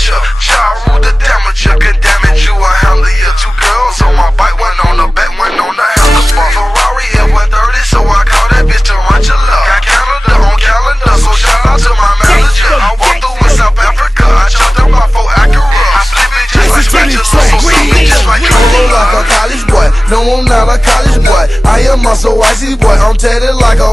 amateur. Ja rule the damager, can damage you a handlier. Two girls on my bike, one on the back, one on the handlebar. Ferrari at 130, so I call that bitch to watch your love. Got Canada on calendar, so shout out to my manager. I walk through in South Africa, I chopped up my four Acura. I flip it just like spatula, so sweet it just like like a college boy. No, I'm not a college boy. I am a so icy boy. I'm tatted like a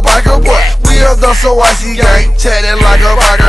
biker boy. We are the so icy gang, tatted like a biker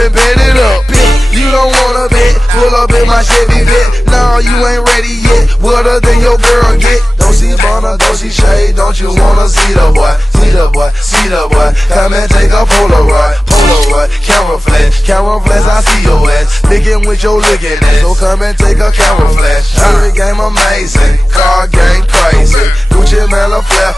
up you don't wanna bet, pull up in my Chevy vet. Nah, you ain't ready yet. Wetter than your girl get. Don't see Bonner, don't see Shade, don't you wanna see the boy? See the boy, see the boy. Come and take a Polaroid, Polaroid, camera flash, camera flash. I see your ass, licking with your licking ass. So come and take a camera flash. Jury game amazing, car game crazy. Gucci Mane a flare,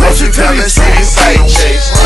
won't you come and see me fake chase?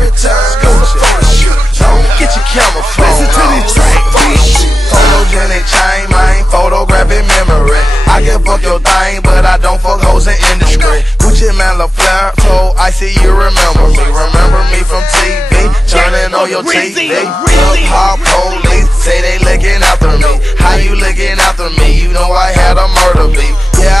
Your TV. Pop police say they looking after me. How you looking after me? You know I had a murder beat. Yeah,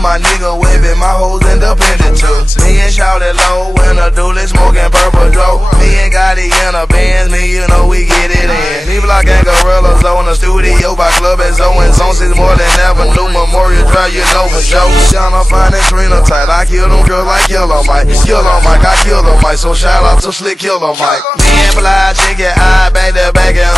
my nigga Webby, my hoes independent too. Me and it low when a dually smoking purple Joe. Me and Gotti in a Benz, me you know we get it in. Me block and gorillas on the studio by Club and Zoe and Zone six more than ever. New Memorial Drive, you know for sure. Shana fine and Trina tight. I kill them girls like Killer Mike. Killer Mike, I kill them Mike. So shout out to Slick Killer Mike. Me and Fly chicken eye, back to back and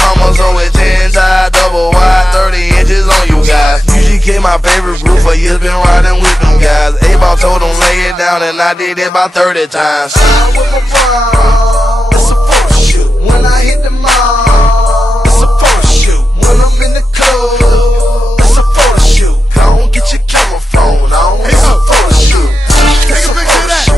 Hummers on with 10 tie, double wide, 30 inches on you UGK my favorite group for years, been riding with them guys. A-ball told them lay it down and I did it about 30 times. It's a shoot when I hit the